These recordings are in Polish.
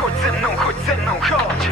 Chodź ze mną, chodź ze mną, chodź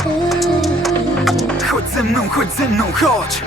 Chodź ze mną, chodź ze mną, chodź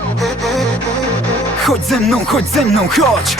Chodź ze mną, chodź ze mną, chodź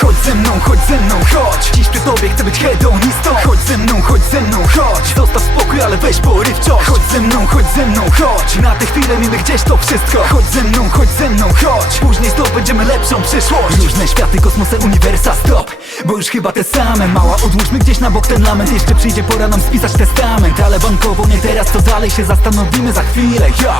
Chodź ze mną, chodź ze mną, chodź Dziś przy tobie chcę być hedonistą Chodź ze mną, chodź ze mną, chodź Zostaw spokój, ale weź porywczość Chodź ze mną, chodź ze mną, chodź Na tę chwilę mimy gdzieś to wszystko Chodź ze mną, chodź ze mną, chodź Później zdobędziemy lepszą przyszłość Różne światy, kosmosy, uniwersa, stop Bo już chyba te same. Mała, odłóżmy gdzieś na bok ten lament. Jeszcze przyjdzie pora nam spisać testament. Ale bankowo nie teraz, to dalej się zastanowimy za chwilę. Ja,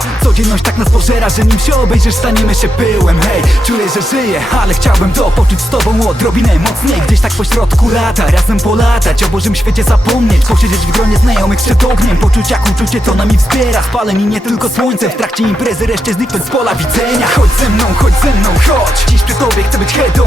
codzienność tak nas pożera, że nim się obejrzysz staniemy się pyłem. Hej, czuję, że żyję, ale chciałbym to poczuć z tobą odrobinę mocniej. Gdzieś tak pośrodku lata, razem polatać. O Bożym świecie zapomnieć, posiedzieć w gronie znajomych przed ogniem. Poczuć jak uczucie to nami wzbiera Spalę mi nie tylko słońce, w trakcie imprezy reszcie zniknąć z pola widzenia. Chodź ze mną, chodź ze mną, chodź. Dziś przy tobie chcę być hedonistą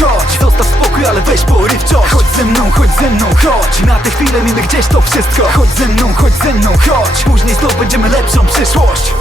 chodź Zostaw spokój, ale weź porywczość Chodź ze mną, chodź ze mną, chodź. Na tę chwilę mimy gdzieś to wszystko. Chodź ze mną, chodź ze mną, chodź. Później zdobędziemy lepszą przyszłość.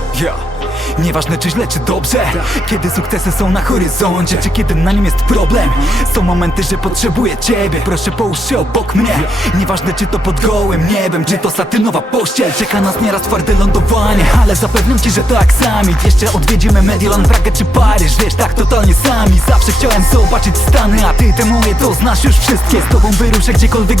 Ja. Nieważne czy źle, czy dobrze. Kiedy sukcesy są na horyzoncie Czy kiedy na nim jest problem. Są momenty, że potrzebuję ciebie. Proszę połóż się obok mnie. Nieważne czy to pod gołym niebem Czy to satynowa pościel. Czeka nas nieraz twarde lądowanie Ale zapewniam ci, że to jak sami. Jeszcze odwiedzimy Mediolan, Pragę czy Paryż. Wiesz, tak totalnie sami. Zawsze chciałem zobaczyć Stany A ty te moje to znasz już wszystkie. Z tobą wyruszę gdziekolwiek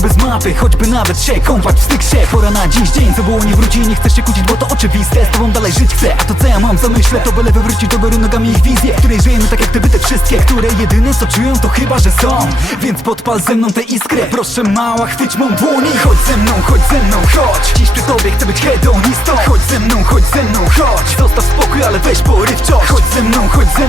bez mapy Choćby nawet się kąpać w styksie. Pora na dziś dzień, co było nie wróci. Nie chcesz się kłócić, bo to oczywiste. Z tobą dalej żyć chcę A to co ja mam w zamyśle To byle wywrócić do góry nogami ich wizję której żyjemy tak jak te byty wszystkie Które jedyne co czują to chyba, że są Więc podpal ze mną tę iskrę Proszę mała, chwyć mą dłonię Chodź ze mną, chodź ze mną, chodź Dziś przy tobie chcę być hedonistą Chodź ze mną, chodź ze mną, chodź Zostaw spokój, ale weź porywczość Chodź ze mną, chodź ze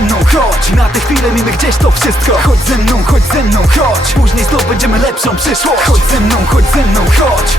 mną, chodź Na tę chwilę mimy gdzieś to wszystko Chodź ze mną, chodź ze mną, chodź Później zdobędziemy lepszą przyszłość Chodź ze mną, chodź ze mną, Chodź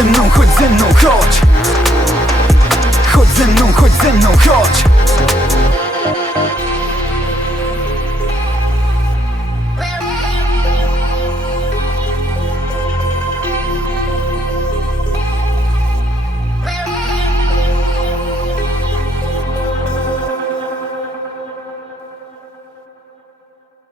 ze mną, chodź ze mną, chodź. Chodź ze mną, chodź ze mną, chodź.